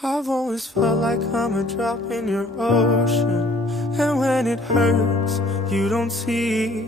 I've always felt like I'm a drop in your ocean. And when it hurts, you don't see.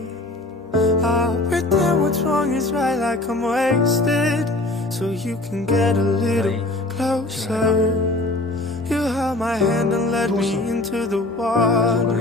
I pretend what's wrong is right like I'm wasted. So you can get a little closer. You held my hand and led me into the water.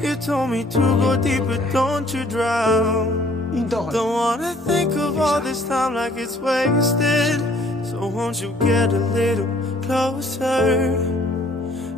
You told me to go deeper, don't you drown. Don't wanna think of all this time like it's wasted. So won't you get a little closer?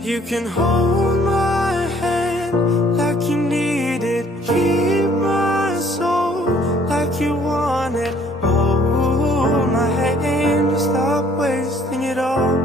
You can hold my hand like you need it. Keep my soul like you want it. Hold my hand, stop wasting it all.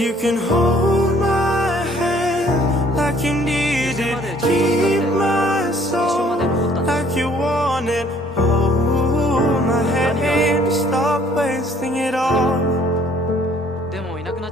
You can hold my hand like you need it. Keep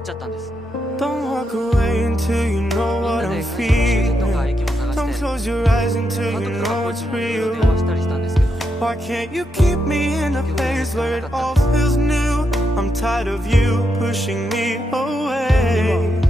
っちゃったんです Don't walk away until you know みん what なで I'm 会社の就職とか feeling. 駅も探 Don't して close your eyes until 監 you 督とか know コー it's チにもいろい real. ろ電話したりしたんですけど Why can't you keep me in a place where it all feels new? I'm tired of you pushing me away.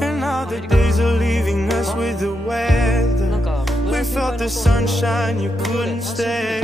And now the days are leaving us with the なん weather. か We felt the sunshine, you couldn't stay.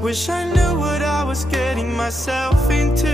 Wish I knew what I was getting myself into.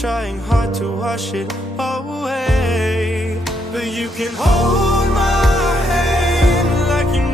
Trying hard to wash it away. But you can hold my hand like you.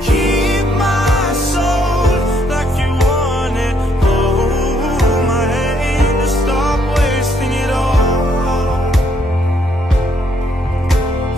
Keep my soul like you want it. Hold my hand to stop wasting it all.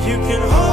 You can hold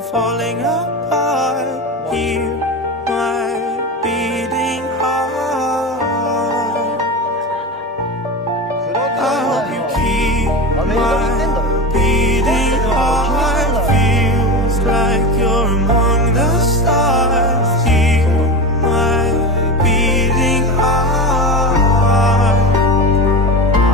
Falling apart.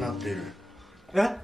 なっているえ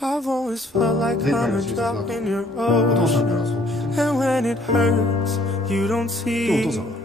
I've always felt like 前回 I'm の a 診察だ drop と in your お父さん ocean. からそう聞いてる And when it hurts, you don't 今日お父 see. さんは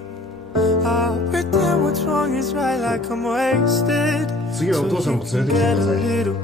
I pretend what's wrong is right, like I'm wasted. 次はお So 父さん you も can 連れてきて get く a ださい little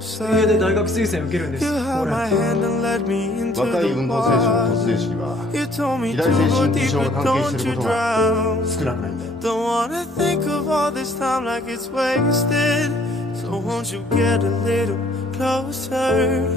水泳で closer. 大学推薦受けるんです You held 俺 my hand and led me into 若い the 運動選手の water. 突然死には You told me to 左精 go 神異常 deeper, が関係し don't てい you ることは drown. 少なくないんだよ Don't wanna think of all this time like it's wasted. won't you get a little closer?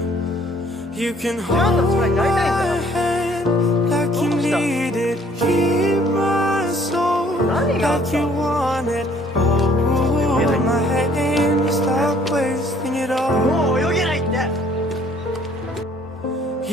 You can hold my hand like you need it. Keep my soul like you want it. Hold my hand, stop wasting it all.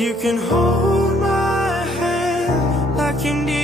You can hold my hand like you need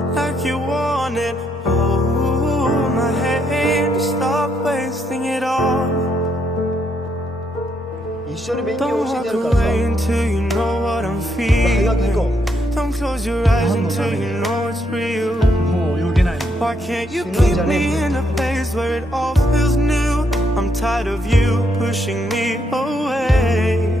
一緒に勉強 Don't 教えて walk やるからさ away until you know what I'm 大学行こ feeling. Don't close your eyes until you know it's real. うもう泳げない Why can't you keep me in a place where it all feels new? I'm tired of you pushing me away.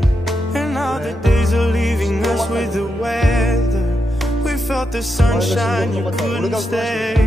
And now the days are leaving us with the weather. We felt the sunshine, you couldn't stay.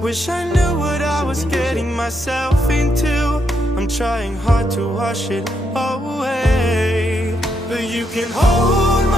Wish I knew what I was getting myself into. Trying hard to wash it away. But you can hold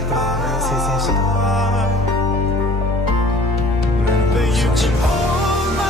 き上がってから俺を推薦してた俺の But こと you を can hold my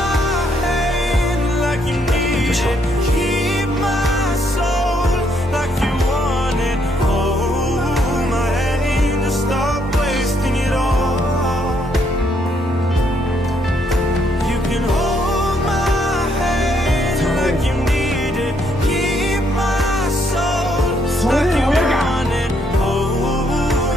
hand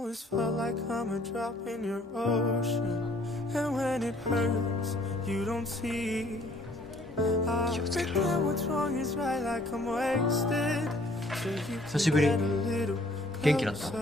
always felt like I'm a drop in your ocean. And when it hurts, you don't see. I pretend what's wrong is right, like I'm wasted. So you 久しぶり get a little closer.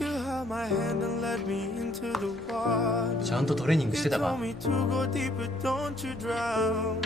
You held my hand and led me into the water. ちゃんとトレーニングしてた You か told me to go deeper, don't you drown.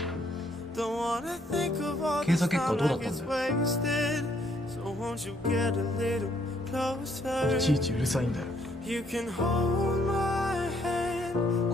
Don't wanna think of all 検 this 査結果 time どうだっ like たん it's だよ wasted. So won't you get a little? いちいちうるさいんだよ。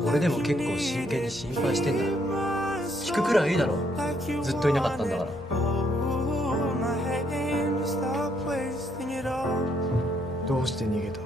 これでも結構真剣に心配してんだよ。聞くくらいいいだろ。ずっといなかったんだから。どうして逃げた？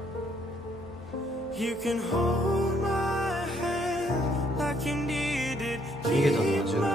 逃げたのは十分だ。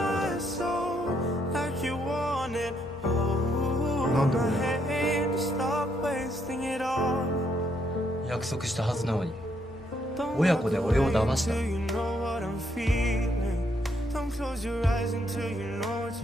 なんでこんな約束したはずなのに親子で俺を騙した。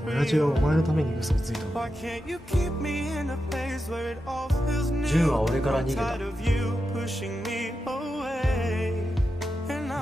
親父はお前のために嘘をついた純は俺から逃げた。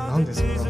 なんでそうなの？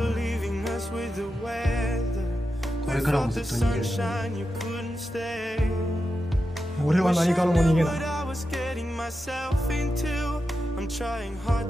これからもずっと逃げる俺は何からも逃げない。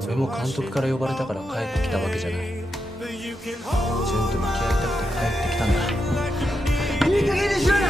俺も監督から呼ばれたから帰ってきたわけじゃない純と向き合いたくて帰ってきたんだいい加減にしろよ。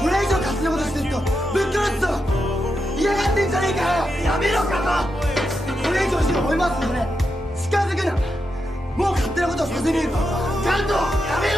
これ以上勝手なことしてるとぶっ殺すぞ。嫌がってんじゃねえかよ。やめろカトこれ以上して思いますよね近づくな。もう勝手なことはさせねえぞ。ちゃんとやめろ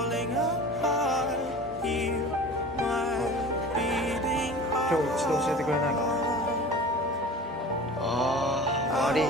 falling apart ああ悪い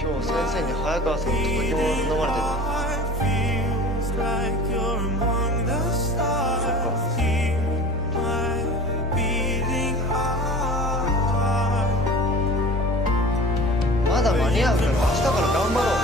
今日先生に早川さんの？とても頼まれてたまだ間に合うから明日から頑張ろう。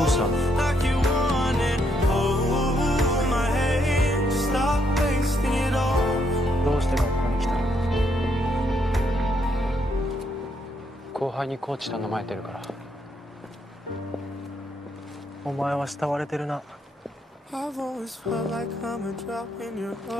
どうしたて学校に来たの後輩にコーチ頼まれてるからお前は慕われてるな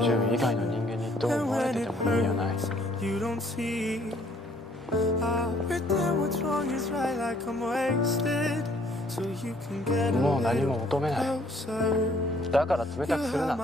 純以外の人間にどう思われてても意味はない You don't see. I pretend what's wrong is right, like I'm wasted. もう何も求めない。だから冷たくするな。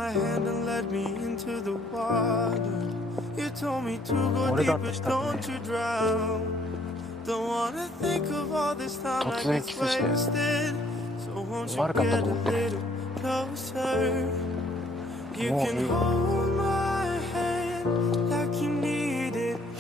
俺だってした、突然キスして。悪かったと思って。もういい。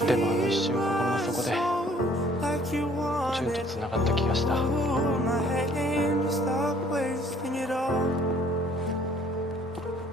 でもあの一瞬心の底で純とつながった気がした。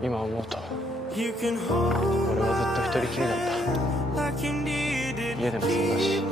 今思うと俺はずっと一人きりだ。っ.た家でもそうだし今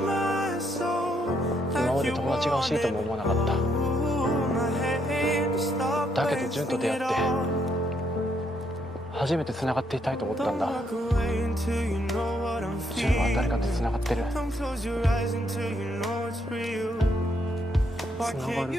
ままで友達が欲しいとも思わなかった。だけど純と出会って初めて繋がっていたいと思ったんだ。純は誰かと繋がってる繋がる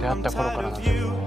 出会った頃からの純も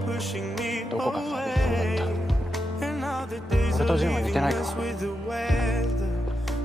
どこか寂しそうだった俺と純は似てないか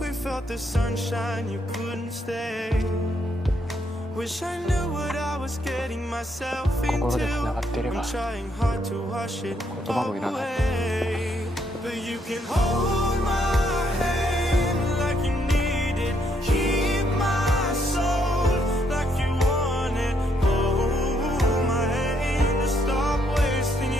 We felt the sunshine, you couldn't stay. Wish I knew what I was getting myself 心 into. で繋がっていれ I'm ば trying hard to wash it 言葉もいらない